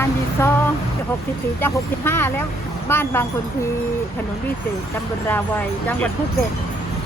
มาณดีซอจะหกสิบสี่จะหกสิบห้าแล้ว บ้านบางคนทีถนนวิเศษตำบลราวัยจังหวัดภูเก็ต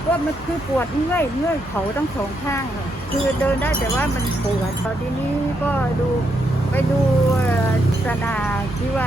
ว่ามันคือปวดเมื่อยเมื่อยเขาทั้งสองข้างอะคือเดินได้แต่ว่ามันปวดตอนนี้ก็ดูไปดูเอ่อโฆษณาที่ว่า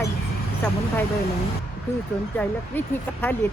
สมุนไพรเบอร์หนึ่งคือสนใจแล้ววิธีการผลิต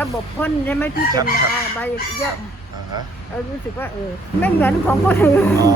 ระบบพ่นใช่ไหมที่เป็นครับครับอ่าใบเยอะอ่าฮะเออรู้สึกว่าเออไม่เหมือนของคนอื่นอ๋อ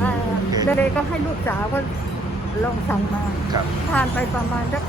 อ่าโอเคเลยก็ให้ลูกสาวก็ ลองสั่งมาครับทานไปประมาณสัก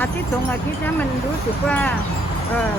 อาทิตย์สองอาทิตย์นะมันรู้สึกว่าเออ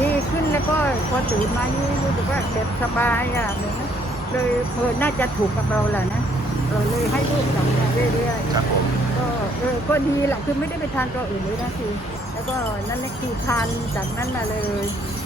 ดีขึ้นแล้วก็พอตื่นมานี่รู้สึกว่าเด็บสบายอะเหมือนนะเลยเออน่าจะถูกกับเราแหละนะเออเลยให้ลูกสั่งมาเรื่อยๆครับผมก็เออก็ดีแหละคือไม่ได้ไปทานตัวอื่นเลยนะคือแล้วก็นั่นแหละคือทานจากนั้นมาเลย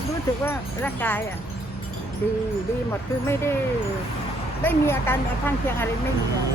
รู้สึกว่าร่างกายอะดีดีหมดคือไม่ได้ไม่มีอาการข้างเคียงอะไรไม่มีอะไร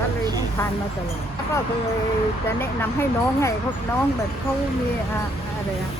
ก็เลยต้องทานมาตลอดแล้วก็เคยจะแนะนำให้น้องให้เขาน้องแบบเขามีอะไรอะ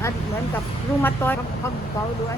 อะเหมือนกับรูมาตอยด์เขาเขาเขาด้วย